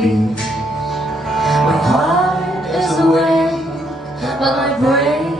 beats My heart is awake But my brain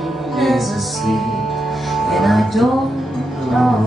is asleep And I don't know.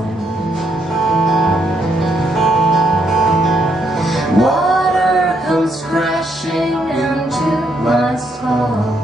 Water comes crashing into my skull.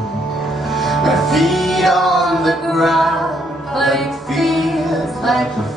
My feet on the ground But it feels like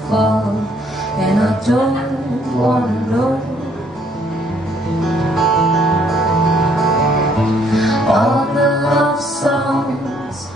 All the love songs,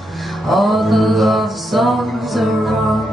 all the love songs are wrong.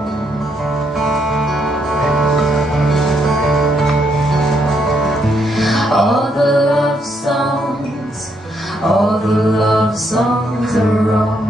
All the love songs, all the love songs are wrong.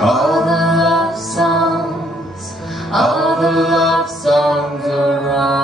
All the love songs, all the love songs are wrong.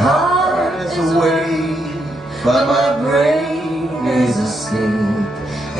Heart is awake, but my brain is asleep,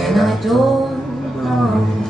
and I don't know.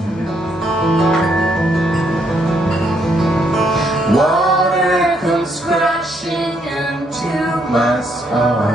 Water comes crashing into my skull.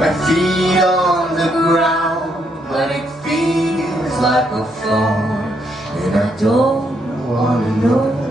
My feet on the ground, but it feels like a fall, and I don't wanna know.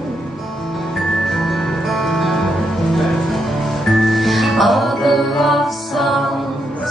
All the love songs,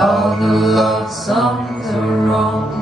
all the love songs are wrong.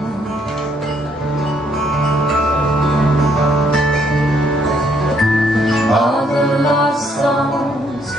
All the love songs,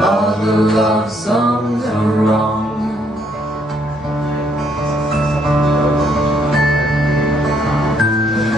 all the love songs are wrong.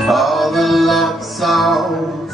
All the love songs,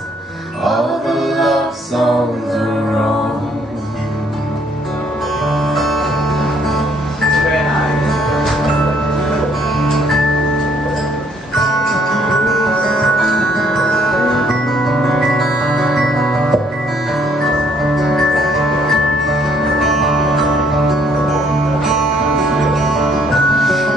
all the love songs are wrong.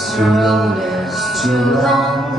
This road is too long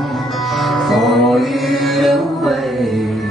for you to wait.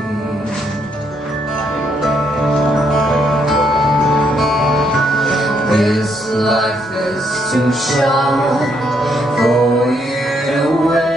This life is too short for you to wait.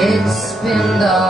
It's been the